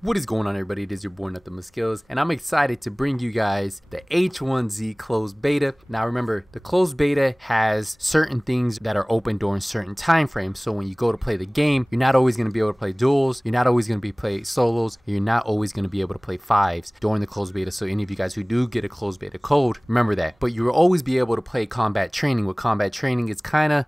What is going on everybody? It is your boy Nothing Skills and I'm excited to bring you guys the H1Z1 closed beta. Now remember the closed beta has certain things that are open during certain time frames. So when you go to play the game, you're not always going to be able to play duels, you're not always going to be play solos, you're not always going to be able to play fives during the closed beta. So any of you guys who do get a closed beta code, remember that. But you will always be able to play combat training. With combat training, it's kind of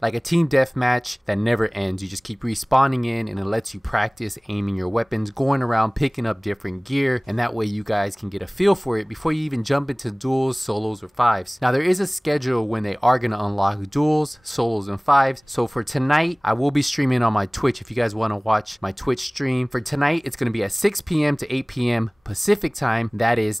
like a team deathmatch that never ends. You just keep respawning in and it lets you practice aiming your weapons, going around picking up different gear and that way you guys can get a feel for it before you even jump into duels, solos, or fives. Now there is a schedule when they are going to unlock duels, solos, and fives. So for tonight, I will be streaming on my Twitch if you guys want to watch my Twitch stream. For tonight, it's going to be at 6 p.m. to 8 p.m. Pacific time. That is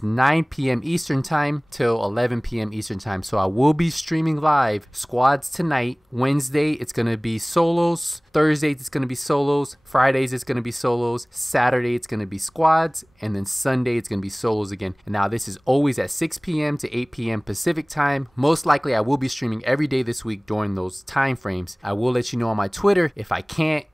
9 p.m. Eastern time till 11 p.m. Eastern time. So I will be streaming live squads tonight. Wednesday, it's going to be solos. Thursdays, it's going to be solos. Fridays, it's going to be solos. Saturday, it's going to be squads squads, and then Sunday it's going to be solos again. And now this is always at 6 p.m. to 8 p.m. Pacific time. Most likely I will be streaming every day this week during those time frames. I will let you know on my Twitter if I can't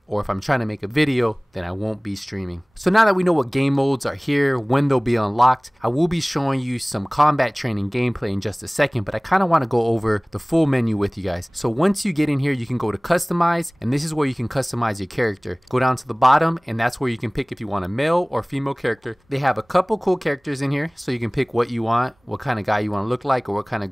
or if I'm trying to make a video, then I won't be streaming. So now that we know what game modes are here, when they'll be unlocked, I will be showing you some combat training gameplay in just a second, but I kind of want to go over the full menu with you guys. So once you get in here, you can go to customize, and this is where you can customize your character. Go down to the bottom, and that's where you can pick if you want a male or female character. They have a couple cool characters in here, so you can pick what you want, what kind of guy you want to look like, or what kind of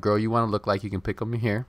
girl you want to look like. You can pick them here.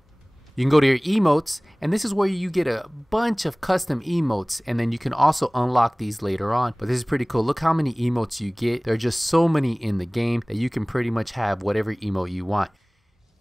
You can go to your emotes, and this is where you get a bunch of custom emotes, and then you can also unlock these later on. But this is pretty cool. Look how many emotes you get. There are just so many in the game that you can pretty much have whatever emote you want.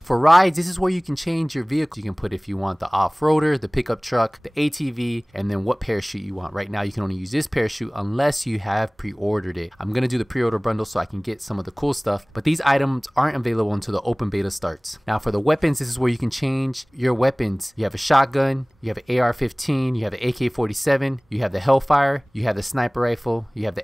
For rides, this is where you can change your vehicle. You can put if you want the off-roader, the pickup truck, the ATV, and then what parachute you want. Right now, you can only use this parachute unless you have pre-ordered it. I'm to do the pre-order bundle so I can get some of the cool stuff, but these items aren't available until the open beta starts. Now, for the weapons, this is where you can change your weapons. You have a shotgun, you have an AR-15, you have an AK-47, you have the Hellfire, you have the sniper rifle, you have the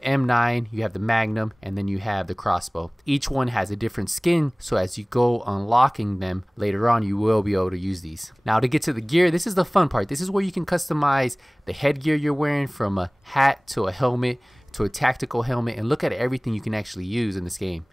M9, you have the Magnum, and then you have the crossbow. Each one has a different skin, so as you go unlocking using them later on, you will be able to use these. Now to get to the gear, this is the fun part. This is where you can customize the headgear you're wearing from a hat to a helmet to a tactical helmet and look at everything you can actually use in this game.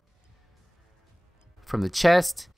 From the chest,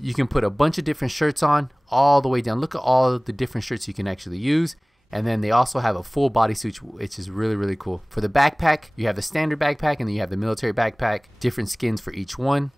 you can put a bunch of different shirts on all the way down. Look at all the different shirts you can actually use. And then they also have a full bodysuit, which is really, really cool. For the backpack, you have the standard backpack and then you have the military backpack. Different skins for each one.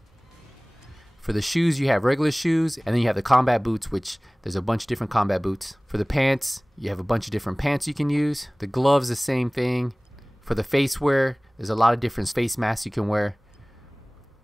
For the shoes, you have regular shoes, and then you have the combat boots, which there's a bunch of different combat boots. For the pants, you have a bunch of different pants you can use. The gloves, the same thing. For the face wear, there's a lot of different face masks you can wear.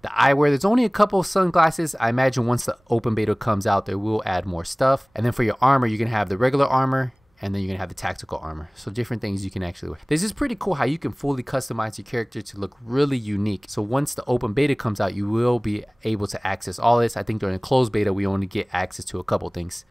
The eyewear, there's only a couple of sunglasses. I imagine once the open beta comes out, they will add more stuff. And then for your armor, you can have the regular armor, and then you're gonna have the tactical armor. So different things you can actually wear. This is pretty cool how you can fully customize your character to look really unique. So once the open beta comes out, you will be able to access all this. I think during the closed beta, we only get access to a couple things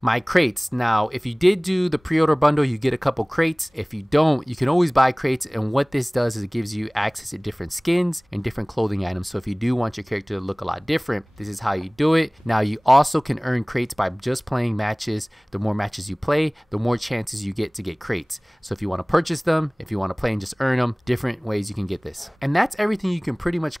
my crates. Now, if you did do the pre-order bundle, you get a couple crates. If you don't, you can always buy crates. And what this does is it gives you access to different skins and different clothing items. So if you do want your character to look a lot different, this is how you do it. Now, you also can earn crates by just playing matches. The more matches you play, the more chances you get to get crates. So if you want to purchase them, if you want to play and just earn them, different ways you can get this. And that's everything you can pretty much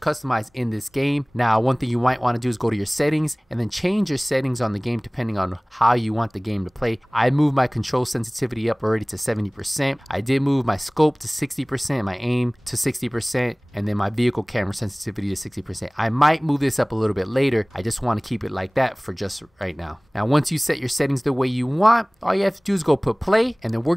customize in this game. Now, one thing you might want to do is go to your settings and then change your settings on the game depending on how you you want the game to play. I moved my control sensitivity up already to 70%. I did move my scope to 60%, my aim to 60%, and then my vehicle camera sensitivity to 60%. I might move this up a little bit later. I just want to keep it like that for just right now. Now, once you set your settings the way you want, all you have to do is go put play, and then we're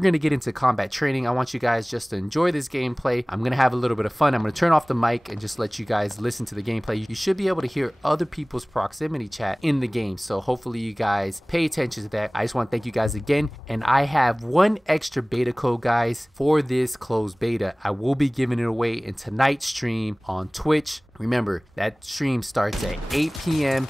going to get into combat training. I want you guys just to enjoy this gameplay. I'm going to have a little bit of fun. I'm going to turn off the mic and just let you guys listen to the gameplay. You should be able to hear other people's proximity chat in the game. So hopefully you guys pay attention that. I just want to thank you guys again. And I have one extra beta code, guys, for this closed beta. I will be giving it away in tonight's stream on Twitch. Remember, that stream starts at 8 p.m.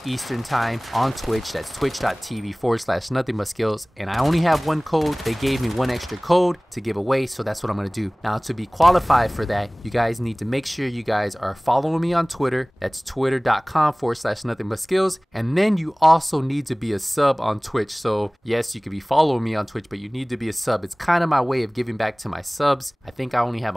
Eastern Time on Twitch. That's twitch.tv forward slash nothing but skills. And I only have one code. They gave me one extra code to give away, so that's what I'm going to do. Now, to be qualified for that, you guys need to make sure you guys are following me on Twitter. That's twitter.com forward slash nothing but skills. And then you also need to be a sub on Twitch. So yes, you could be following me on Twitch, but you need to be a sub. It's kind of my way of giving back to my subs. I think I only have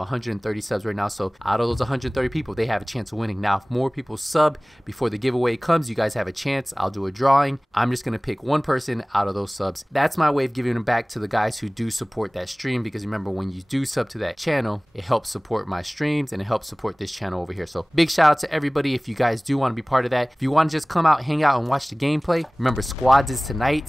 130 subs right now. So out of those 130 people, they have a chance of winning. Now, if more people sub before the giveaway comes, you guys have a chance. I'll do a drawing. I'm just going to pick one person out of those subs. That's my way of giving them back to the guys who do support that stream because remember when you do sub to that channel, it helps support my streams and it helps support this channel over here. So big shout out to everybody if you guys do want to be part of that. If you want to just come out, hang out and watch the gameplay, remember squads is tonight,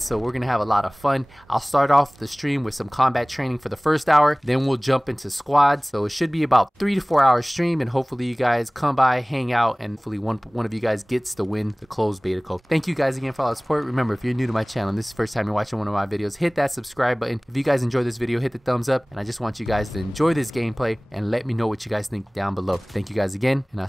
so we're going to have a lot of fun. I'll start off the stream with some combat training for the first hour, then we'll jump into squads. So it should be about three to four hour stream and hopefully you guys come by, hang out, and hopefully one, one of you guys gets to win the closed beta code. Thank you guys again for all the support. Remember, if you're new to my channel and this is the first time you're watching one of my videos, hit that subscribe button. If you guys enjoyed this video, hit the thumbs up. And I just want you guys to enjoy this gameplay and let me know what you guys think down below. Thank you guys again, and I'll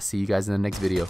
see you guys in the next video.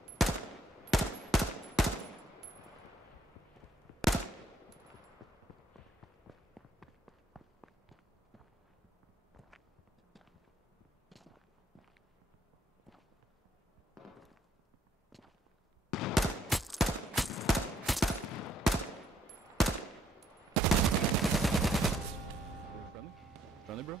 Bro?